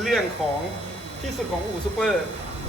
เรื่องของที่สุดของอู่ซูเปอร์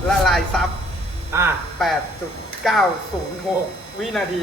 ละลายซับอ่า8.906 วินาที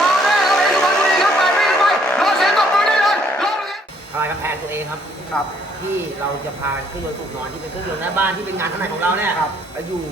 มาแน่เราเห็นสุพรรณบุรีครับแปดวิ่งไปรอเสียงตบมือได้เลยรอเสียงทลายกำแพงตัวเองครับ ครับ ที่เราจะพาขึ้นรถสูบนอนที่เป็นเครื่องยนต์หน้าบ้านที่เป็นงานข้างในของเราเนี่ยครับอยู่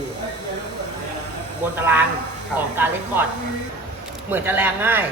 บนตารางครับของการเล่นคอร์ดเหมือนจะแรงง่าย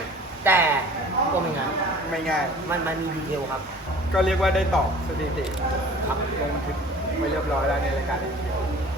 แต่ ก็ไม่ง่ายไม่ง่าย มันมันมีดีเทลครับ ก็เรียกว่าได้ตอบสถิติครับลงบันทึกไว้เรียบร้อยแล้วในรายการนี้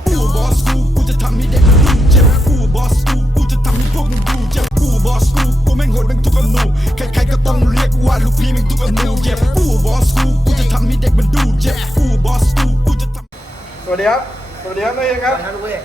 กูบอสกูกูจะทำให้เด็กมันดูเจ็บกูบอสกูกูจะทำให้พวกมึงดูเจ็บกูบอสกูกูแม่งโหดแม่งทุกอนูใครๆก็ต้องเรียกว่าลูกพี่แม่งทุกอนูเจ็บกูบอสกูกูจะทำให้เด็กมันดูเจ็บกูบอสกูกูจะทำสวัสดีครับสวัสดีครับนายเองครับครับทุกเว้ย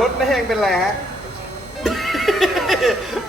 รถนายเองเป็นไรฮะ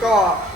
ก็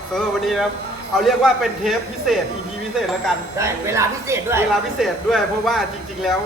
สำหรับวันนี้นะครับเอาเรียกว่าเป็นเทปพิเศษ EP พิเศษแล้วกันได้เวลาพิเศษด้วย เวลาพิเศษด้วย เพราะว่าจริง ๆ แล้ว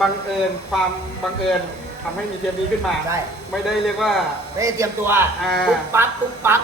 บังเอิญความบังเอิญทำให้มีเทปนี้ขึ้นมาใช่ ไม่ได้เรียกว่า ไม่ได้เตรียมตัวอ่า ปุ๊บปั๊บปุ๊บปั๊บ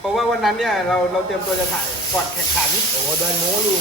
เพราะว่าวันนั้นเนี่ยเราเราเตรียมตัวจะถ่ายก่อนแข่งขันโอ้โหเดินโม้อยู่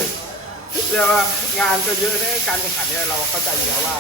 เรียกว่างานก็เยอะในการแข่งขันเนี่ยเราเข้าใจอยู่แล้วว่า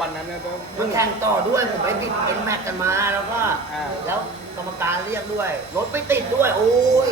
วันนั้นเนี่ยต้องมันแข่งต่อด้วยผมไปบิดเป็นแม็กกันมาแล้วก็อ่าแล้วกรรมการเรียกด้วยรถไม่ติดด้วย โอ้ย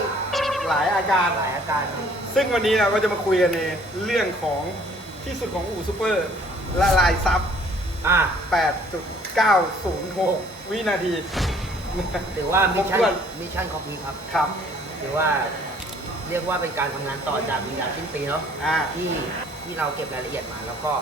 หลายอาการหลายอาการ ซึ่งวันนี้เราก็จะมาคุยกันในเรื่องของที่สุดของอู่ซูเปอร์ละลายซับอ่า8.906 วินาทีหรือว่ามิชครบถ้วชั่นนมิชชั่นคอมพีครับครับหรือว่าเรียกว่าเป็นการทำงานต่อจากมีการสิ้นปีเนาะอ่าที่ที่เราเก็บรายละเอียดมาแล้วก็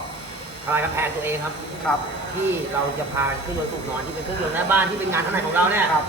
ทลายกำแพงตัวเองครับ ครับ ที่เราจะพาขึ้นรถสูบนอนที่เป็นเครื่องยนต์หน้าบ้านที่เป็นงานข้างในของเราเนี่ยครับ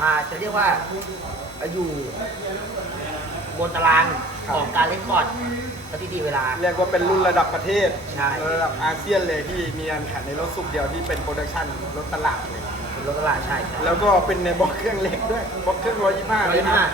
พาจะเรียกว่าอยู่บนตารางครับของการเล่นคอร์ดสถิติเวลา เรียกว่าเป็นรุ่นระดับประเทศ ใช่ ระดับอาเซียนเลยที่มีการแข่งในรถสุกเดียวที่เป็นโปรดักชันรถตลาดเลยเป็นรถตลาดใช่ใช่ แล้วก็เป็นในบล็อกเครื่องเล็กด้วยบล็อกเครื่องร้อยยี่ห้าเลยนะ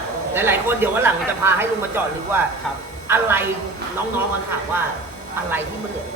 หลายๆคนเดี๋ยววันหลังจะพาให้ลุงมาเจอดหรือว่าครับอะไรน้องๆมันถามว่าอะไรที่มันเหลือในเวฟบ้าง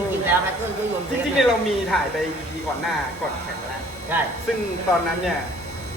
จริงๆแล้วแพทเทิร์นเครื่องยนต์จริงๆเนี่ยเรามีถ่ายไป EP ก่อนหน้าก่อนแข่งแล้ว ใช่ ซึ่งตอนนั้นเนี่ย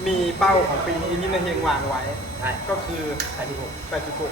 มีเป้าของปีนี้ที่นายเฮงวางไว้ ใช่ก็คือ แปดสิบหก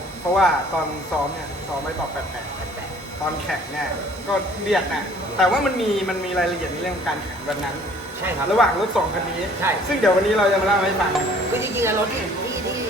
8.6 เพราะว่าตอนซ้อมเนี่ย ซ้อมไม่ต่อแปดแปด88ตอนแข่งเนี่ย ก็เรียกนะ แต่ว่ามันมีมันมีรายละเอียดในเรื่องของการแข่งวันนั้น ใช่ครับ ระหว่างรถสองคันนี้ ใช่ ซึ่งเดี๋ยววันนี้เราจะมาเล่าให้ฟัง คือจริงๆแล้วรถที่ที่ที่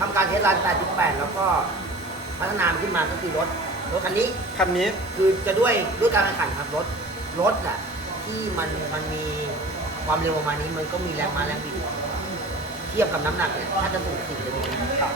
ทำการเทสรัน8.8 แล้วก็พัฒนามันขึ้นมาก็คือรถ รถคันนี้คันนี้คือจะด้วยด้วยการแข่งขันครับรถรถอะที่มันมันมีความเร็วประมาณนี้มันก็มีแรงม้าแรงบิดเทียบกับน้ำหนักเนี่ยถ้าจะสูงสิบเลยครับ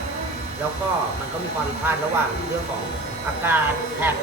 แล้วก็มันก็มีความผิดพลาดระหว่างเรื่องของอาการแท็ก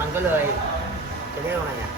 มันก็เลยจะเรียกว่าไงอะ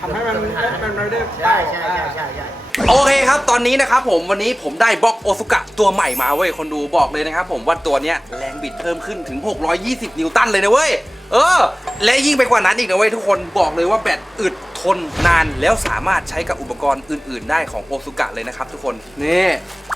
ทำให้มันเกิดปัญหามันไม่ได้ใช่ใช่ใช่ใช่ใช่โอเคครับตอนนี้นะครับผมวันนี้ผมได้บล็อกโอซุกะตัวใหม่มาเว้ยคนดูบอกเลยนะครับผมว่าตัวเนี้ยแรงบิดเพิ่มขึ้นถึง 620 นิวตันเลยนะเว้ย เออ และยิ่งไปกว่านั้นอีกนะเว้ยทุกคนบอกเลยว่าแบตอึดทนนานแล้วสามารถใช้กับอุปกรณ์อื่น ๆ ได้ของโอซุกะเลยนะครับทุกคนนี่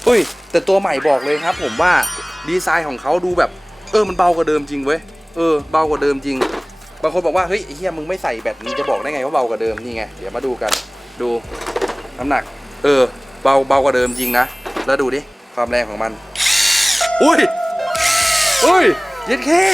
อุ้ย แต่ตัวใหม่บอกเลยครับ ผมว่าดีไซน์ของเขาดูแบบ เออมันเบากว่าเดิมจริงเว้ยเออเบากว่าเดิมจริงบางคนบอกว่าเฮ้ยไอเฮียมึงไม่ใส่แบตมึงจะบอกได้ไงว่าเบากว่าเดิมนี่ไงเดี๋ยวมาดูกันดูน้ำหนัก เออ เบาเบากว่าเดิมจริงนะแล้วดูดิความแรงของมันอุ้ยอุ้ยย็ดแค่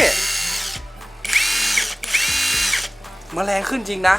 มาแรงขึ้นจริงนะ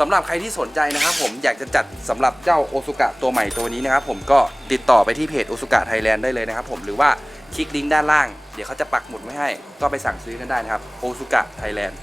สำหรับใครที่สนใจนะครับผมอยากจะจัดสำหรับเจ้าโอซุกะตัวใหม่ตัวนี้นะครับผมก็ติดต่อไปที่เพจโอซุกะไทยแลนด์ได้เลยนะครับผมหรือว่าคลิกลิงก์ด้านล่าง เดี๋ยวเขาจะปักหมุดไว้ให้ ก็ไปสั่งซื้อกันได้นะครับโอซุกะไทยแลนด์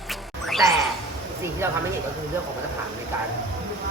แต่สิ่งที่เราทำให้เห็นก็คือเรื่องของมาตรฐานในการ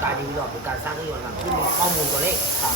การดีลอปหรือการสร้างเครื่องยนต์ครับนข้อมูลตัวเลขครับ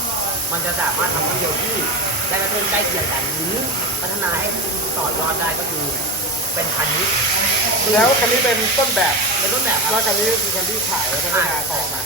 มันจะสามารถทำเครื่องยนต์ที่ได้กระเทินใกล้เคียงกันหรือพัฒนาให้ต่อยอดได้ก็คือ เป็นคันนี้แล้วคันนี้เป็นต้นแบบเป็นต้นแบบคแล้รัวบคันนี้ก็คือคันที่ขายแล้วพัฒนาต่อมา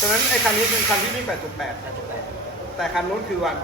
ฉะนั้นไอ้คันนี้เป็นคันที่วิ่ง8.8 แต่คันนู้นคือวัน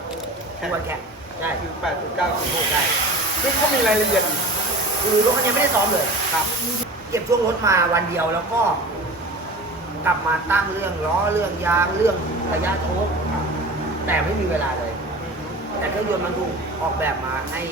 ทุกวันแข่งใช่คือ 8.906ใช่ซึ่งเขามีรายละเอียดอีกคือรถคันนี้ไม่ได้ซ้อมเลย ครับ เก็บช่วงรถมาวันเดียวแล้วก็ กลับมาตั้งเรื่องล้อเรื่องยางเรื่องระยะโชคแต่ไม่มีเวลาเลย แต่เครื่องยนต์มันถูกออกแบบมาให้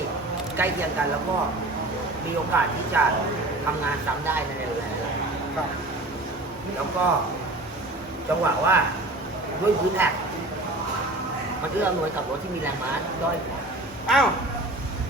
ใกล้เคียงกันแล้วก็ มีโอกาสที่จะทำงานซ้ำได้ในเวลาครับแล้วก็จังหวะว่าด้วยพื้นแท็กมันเอื้ออำนวยกับรถที่มีแรงม้าย่อยกว่าอ้าว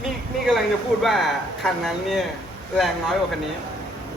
นี่นี่กำลังจะพูดว่าคันนั้นเนี่ยแรงน้อยกว่าคันนี้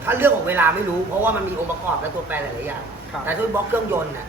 ถ้าเรื่องของเวลาไม่รู้ เพราะว่ามันมีองค์ประกอบและตัวแปรหลายๆอย่างครับ แต่ด้วยบล็อกเครื่องยนต์น่ะ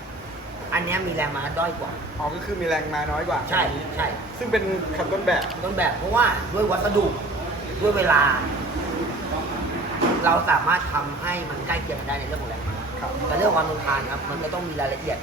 อันเนี้ยมีแรงม้าด้อยกว่า อ๋อก็คือมีแรงมาน้อยกว่าใช่คันนี้ใช่ซึ่งเป็นคันต้นแบบ ต้นแบบเพราะว่าด้วยวัสดุ ด้วยเวลา เราสามารถทำให้มันใกล้เคียงกันได้ในเรื่องของแรงม้าครับ แต่เรื่องความทนทานครับ มันก็ต้องมีรายละเอียด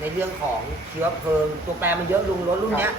ในเรื่องของเชื้อเพลิง ตัวแปรมันเยอะลุงรถรุ่นเนี้ย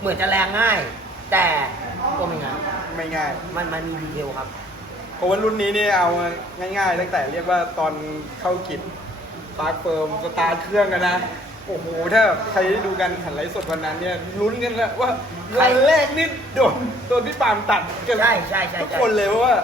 เหมือนจะแรงง่าย แต่ก็ไม่ง่ายไม่ง่าย มันมันมีดีเทลครับ เพราะว่ารุ่นนี้เนี่ยเอาง่ายๆ ตั้งแต่เรียกว่าตอนเข้ากิจปาร์คเฟิร์มสตาร์ทเครื่องกันนะ โอ้โหถ้าใครได้ดูกันหันไลฟ์สดวันนั้นเนี่ยลุ้นกันนะว่าใครวันแรกนี่โดนโดนพี่ปาล์มตัดกันใช่ใช่ใช่ทุกใช่คนเลยเพราะว่า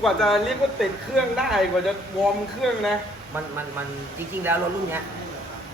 กว่าจะเรียกว่าติดเครื่องได้กว่าจะวอร์มเครื่องนะ มันมันมันจริงๆแล้วรถรุ่นเนี้ย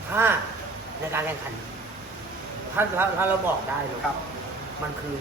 ถ้าในการแข่งขันถ้าถ้าถ้าเราบอกได้เลยครับ มันคือ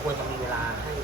ควรจะมีเวลาให้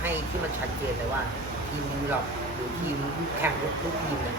ให้ที่มันชัดเจนเลยว่าทีมดีหรอกหรือทีมแข่งรถทุกทีมเนี่ย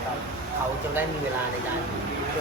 เขาจะได้มีเวลาในการ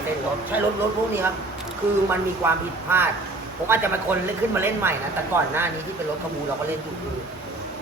เล่นรถใช่รถรถพวกนี้ครับ คือมันมีความผิดพลาด ผมอาจจะมาคนเล่นขึ้นมาเล่นใหม่นะแต่ก่อนหน้านี้ที่เป็นรถขบูเราก็เล่นอยู่คือ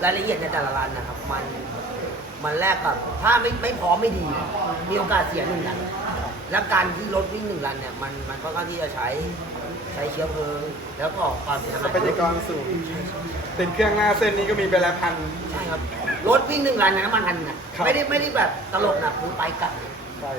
รายละเอียดในแต่ละรันนะครับ มันมันแลกกับถ้าไม่ไม่พร้อมไม่ดี มีโอกาสเสียหนึ่งรันและการที่รถวิ่งหนึ่งรันเนี่ยมันมันค่อนข้างที่จะใช้ใช้เชื้อเพลิงแล้วก็ความเสียทรัหายพยากรสูงติดเครื่องหน้าเส้นนี้ก็มีไปแล้วพันใช่ครับรถวิ่งหนึ่งรันนะน้ำมันพันน่ะครับไม่ได้ไม่ได้แบบตลกนะคือไปกลับ ใช่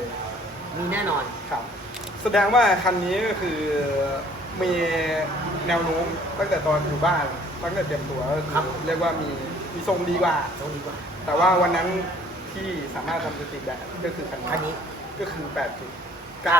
มีแน่นอน ครับ แสดงว่าคันนี้ก็คือมีแนวโน้มตั้งแต่ตอนอยู่บ้านตั้งแต่เตรียมตัวก็อครับ เรียกว่ามีมีทรงดีกว่าตรงดีกว่าแต่ว่าวันนั้นที่สามารถทำสถิติได้ก็คือคันคันนี้ก็คือ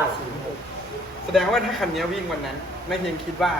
8.906 แสดงว่าถ้าคันนี้วิ่งวันนั้นนายเฮียงคิดว่า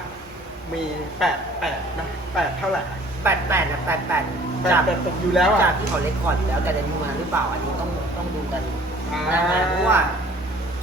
มี 8 8 นะ 8 เท่าไหร่แปดแปดนะแปดแปดแปจากดแปดตกอยู่แล้วจาอะกที่เขาเล็กคอร์ดอยู่แล้วแต่จะมีมาหรือเปล่าอันนี้ต้องต้องดูกันอ่า นะฮะเพราะว่า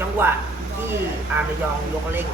จังหวะที่อาร์มยองยกเร่ง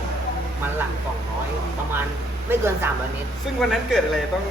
มันหลังกล่องน้อยประมาณไม่เกิน3 0 0เมตร ซึ่งวันนั้นเกิดอะไรต้อง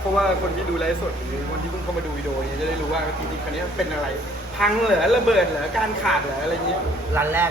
เพราะว่าคนที่ดูไลฟ์สดหรือคนที่เพิ่งเข้ามาดูวิดีโอเนี่ยจะได้รู้ว่าจริงๆคันนี้เป็นอะไร พังเหรอระเบิดเหรอการขาดเหรออะไรอย่างเงี้ยรันแรก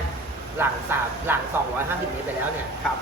หลังสามหลัง 250เมตรไปแล้วเนี่ยครับ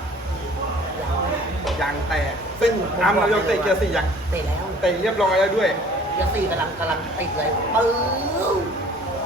ยางแตกซึ่งอ้ามเรายกเตะเกียร์สี่ยางเตะแล้วเตะเรียบร้อยแล้วด้วยเกียร์สี่กำลังกำลังติดเลยปื้อ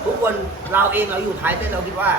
ทุกคนเราเองเราอยู่ท้ายเต้นเราคิดว่า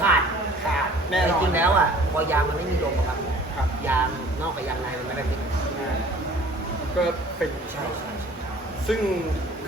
ขาดขาดแน่นอนจริงๆแล้วอะพอยางมันไม่มีลมอะครับ ครับ ยางนอกกับยางในมันไม่แบบนี้ก็เป็นใช่ใช่ใช่ซึ่ง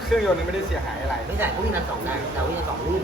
เครื่องยนต์ไม่ได้เสียหายอะไร ไม่ใช่เขาวิ่งกันสองได้แต่วิ่งกันสองรุ่น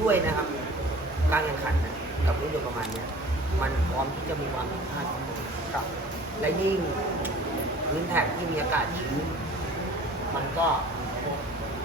ด้วยนะครับ การแข่งขันนะกับรุ่นยนต์ประมาณเนี้ยมันพร้อมที่จะมีความผิดพลาดครับ และยิ่งพื้นแท็กที่มีอากาศชื้นมันก็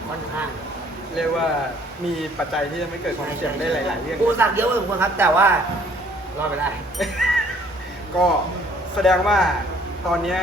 ค่อนข้าง เรียกว่ามีปัจจัยที่ทำให้เกิดความเสี่ยงได้หลาย ๆ เรื่องอุปสรรคเยอะพอสมควรครับ แต่ว่ารอดไปได้ ก็แสดงว่าตอนเนี้ย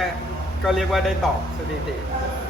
ก็เรียกว่าได้ตอบสถิติ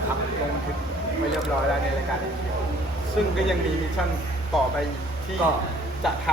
ครับลงบันทึกไปเรียบร้อยแล้วในรายการนี้ซึ่งก็ยังมีมิชชั่นต่อไปอีกที่ก็ จะท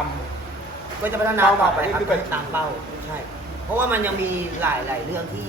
ำ ก็จะพัฒนาต่อไปครับเป้าหมายนี่คือเป็นตามเป้าใช่ เพราะว่ามันยังมีหลายหลายๆเรื่องที่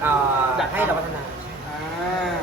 เอ่ออยากทำ ให้เราพัฒนา อ่า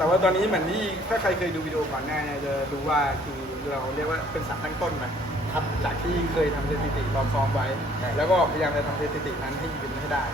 แต่ว่าตอนนี้เหมือนที่ถ้าใครเคยดูวิดีโอก่อนหน้าเนี่ยจะรู้ว่าคือเราเรียกว่าเป็นสารตั้งต้นมาครับจากที่เคยทำสถิติเราซ้อมไว้ ใช่ แล้วก็พยายามจะทำสถิตินั้นให้ยืนให้ได้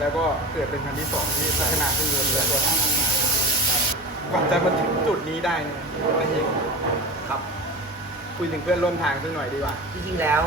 แล้วก็เกิดเป็นครั้งที่สองที่พัฒนาขึ้นเรื่อยๆตัวทางมากว่าจะมาถึงจุดนี้ได้เนี่ยนะเองครับ คุยถึงเพื่อนร่วมทางสักหน่อยดีกว่าจริงๆแล้ว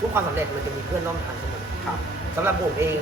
ทุกความสำเร็จมันจะมีเพื่อนร่วมทางเสมอครับสำหรับผมเอง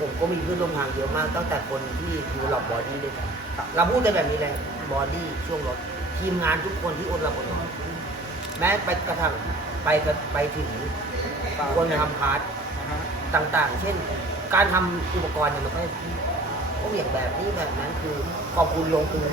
ผมก็มีเพื่อนร่วมทางเยอะมาก ตั้งแต่คนที่ดูหลอกบอดี้ด้วยกันครับเราพูดแต่แบบนี้เลยบอดี้ช่วงรถทีมงานทุกคนที่อดหลับอดนอนแม้ไปกระทั่งไปกระไปถึงคนทำพาร์ทอ่าฮะต่างๆ เช่น การทำอุปกรณ์เนี่ยมันก็ก็เหวี่ยงแบบนี้แบบนั้นคือขอบคุณลงคือ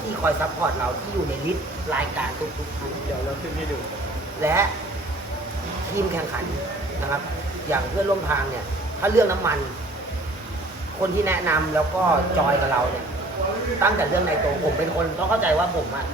ที่คอยซัพพอร์ตเราที่อยู่ในลิสต์รายการทุกๆครั้งเดี๋ยวเราขึ้นให้ดู และทีมแข่งขันนะครับ อย่างเพื่อนร่วมทางเนี่ย ถ้าเรื่องน้ำมัน คนที่แนะนำแล้วก็จอยกับเราเนี่ย ตั้งแต่เรื่องในโตวผมเป็นคนต้องเข้าใจว่าผมอะ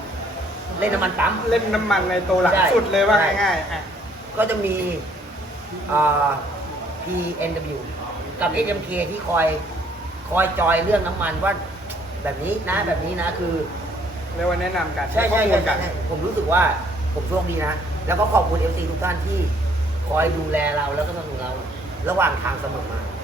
เล่นน้ำมันปั๊ม เล่นน้ำมันในตัวหลังใช่สุดเลยว่าใช่ ง่ายๆอะก็จะมีเอ่อ PNW กับ SMK ที่คอยคอยจอยเรื่องน้ำมันว่าแบบนี้นะแบบนี้นะคือ เรียกว่าแนะนำกันใช่ข้อใช่มูลใช่กัน ใช่ผมรู้สึกว่าผมโชคดีนะ แล้วก็ขอบคุณ FC ทุกท่านที่คอยดูแลเราแล้วก็สนับสนุนเรา ระหว่างทางเสมอมาครับ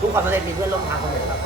ทุกความสำเร็จมีเพื่อนร่วมทางเสมอครับ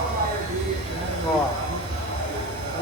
ก็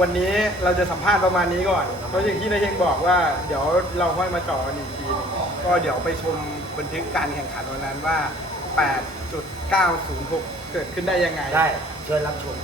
วันนี้เราจะสัมภาษณ์ประมาณนี้ก่อน เพราะอย่างที่นายเฮงบอกว่า เดี๋ยวเราค่อยมาเจาะกันอีกทีหนึ่งก็เดี๋ยวไปชมบันทึกการแข่งขันวันนั้นว่า 8.906 เกิดขึ้นได้ยังไง ได้ เชิญรับชม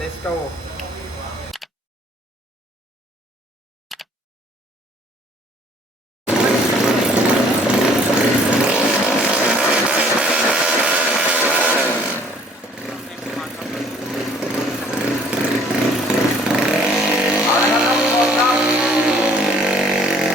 Let's go เอาละครับท่านผู้ชมครับ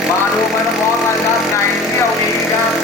มาดูไปพร้อมๆกันครับในเที่ยวนี้ครับ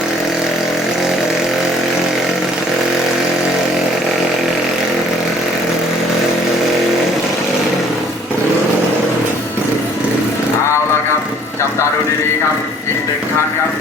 เอาละครับ จับตาดูดีๆครับ อีกหนึ่งคันครับ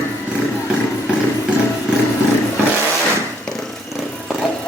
โอ้โห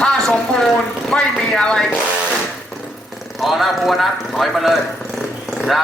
ถ้าสมบูรณ์ไม่มีอะไรพอแล้วบัวนะถอยมาเลยนะ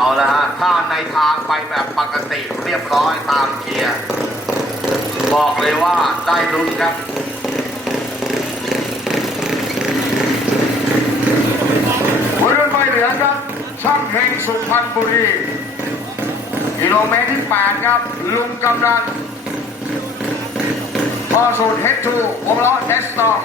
เอาละฮะถ้าในทางไปแบบปกติเรียบร้อยตามเกียร์ บอกเลยว่าได้ลุ้นครับวัยรุ่นใบเหลืองครับ ช่างเฮงสุพรรณบุรีกิโลเมตรที่ 8 ครับ ลุงกำนันพอสูตรเฮดทูวงล้อเทสตอง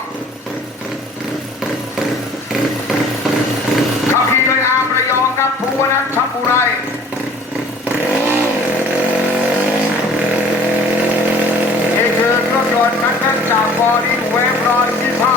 ขับขี่โดยอาร์มระยองครับภู วนัททัพบุไรนี่คือรถยนต์คันนั้นจากบอดี้เวฟรอยยี่ห้า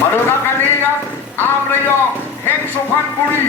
มาดูครับคันนี้ครับ อาร์มระยองเฮงสุพรรณบุรี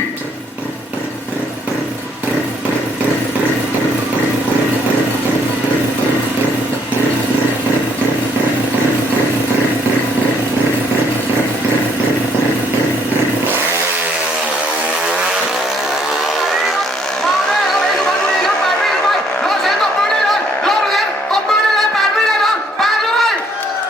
มาแน่ครับเฮงสุพรรณบุรีครับแปดวิไปรอเสียงตบมือได้เลยรอเสียงตบมือได้เลยแปดวิได้เลยแปดเลย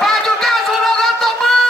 แปดจุดเก้าศูนย์แล้วครับตบมือ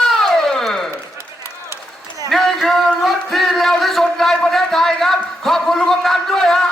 นี่คือรถที่เร็วที่สุด ในประเทศไทยครับ ขอบคุณลุงกำนันด้วยฮะ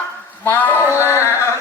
มาแล้ว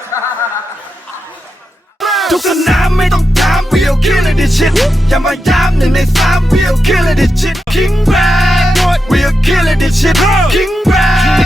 ทุกสนามไม่ต้องถาม we'll kill it this shit อย่ามาย้ำหนึ่งในสาม we'll kill it this shit King Brad we'll kill it this shit King Brad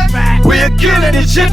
we'll kill it this shit